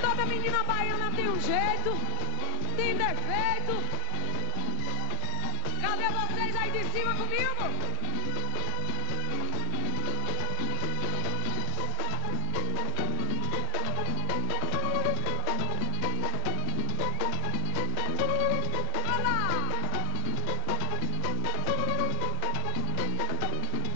Toda menina baiana tem um jeito, tem defeito. Cadê vocês aí de cima comigo?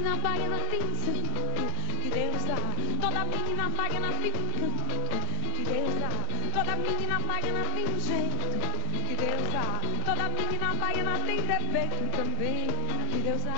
Menina baiana tem santo que Deus dá. Toda menina baiana tem canto que Deus dá. Toda menina baiana tem jeito que Deus dá. Toda menina baiana tem defeito também que Deus dá.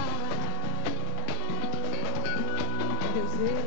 Que Deus deu.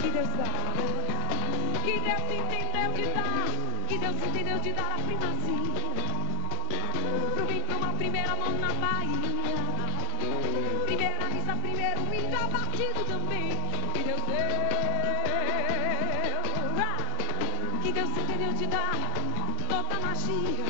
Que Deus dá. Que Deus entendeu de dar. Que Deus entendeu de dar a primazia. Pro bem, pra uma primeira mão na Bahia. Abatido também. Que Deus deu. Ah! Que Deus entendeu de dar toda magia.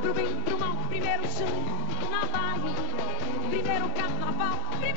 Pro bem, pro mal, primeiro chão na Bahia. Primeiro carnaval, primeiro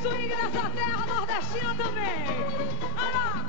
Cadê o swing dessa terra nordestina também? Olha lá!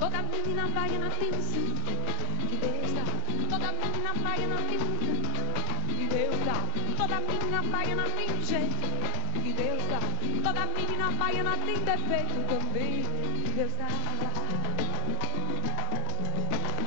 Toda menina baiana tem um santo que Deus dá. Toda menina baiana tem um canto que Deus dá. Toda menina baiana tem um jeito que Deus dá. Toda menina baiana tem defeito também que Deus dá.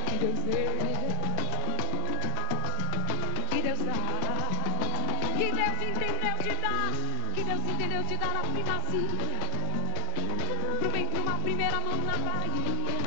Que Deus deu. Entendeu de dar a primazia. Pro bem, pro mal, primeira mão na Bahia.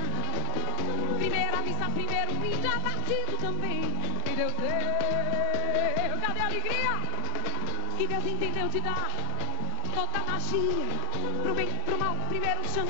Primeira missa, primeiro fim, já batido também. Que Deus deu. Cadê a alegria? Que Deus entendeu de dar toda a magia. Pro bem, pro mal, primeiro chão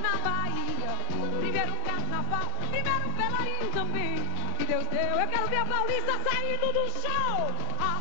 na Bahia. Primeiro carnaval, primeiro pelourinho também. Que Deus deu. Eu quero ver a Paulista saindo do show. Ah,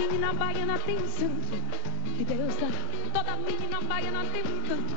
menina baiana tem um santo que Deus dá. Toda menina baiana tem um canto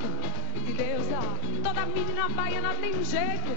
que Deus dá. Toda menina baiana tem um jeito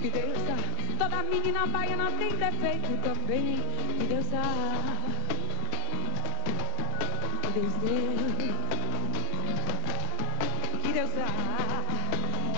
que Deus dá. Toda menina baiana tem defeito também que Deus dá. Que Deus deu. Que Deus dá.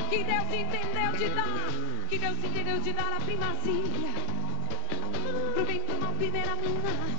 Que Deus entendeu de dar. Que Deus entendeu de dar a primazia. Pro bem, pro mal, primeira mina,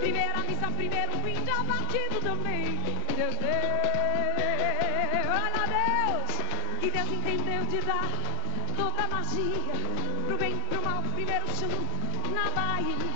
Primeira missa, primeiro fim, já batido também. Que Deus deu, olha Deus, que Deus entendeu de dar toda a magia. Pro bem, pro mal, primeiro chão na Bahia.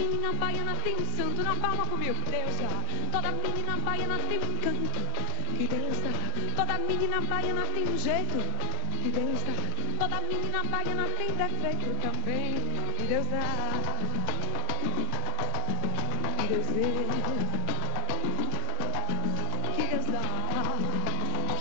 Menina baiana tem um santo na palma comigo, Deus dá. Toda menina baiana tem um canto que Deus dá. Toda menina baiana tem um jeito que Deus dá. Toda menina baiana tem defeito também que Deus dá. Que Deus deu. Que Deus dá.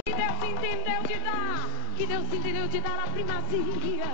Que Deus entendeu de dar. Que Deus entendeu de dar a primazia.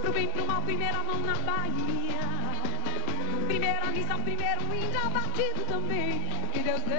Pro bem, pro mal, primeira mão na Bahia. Primeira missa, primeiro índio abatido também. Que Deus deu.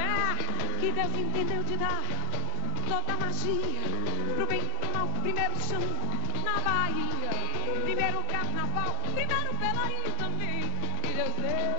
É. que Deus entendeu de dar toda a magia pro bem e pro mal. Primeiro chão na Bahia, primeiro carnaval, primeiro pelaria também. Que Deus deu.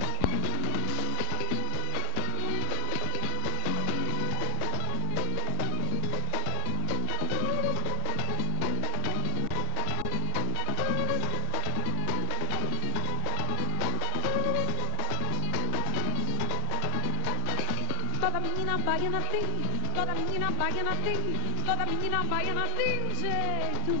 Toda menina baiana tem, toda menina baiana tem, toda menina baiana tem jeito.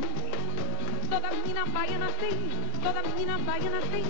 Toda menina baiana tem, toda menina baiana tem,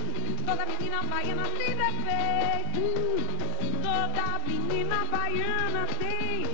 toda menina baiana tem defeito. Toda menina baiana tem,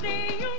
tem um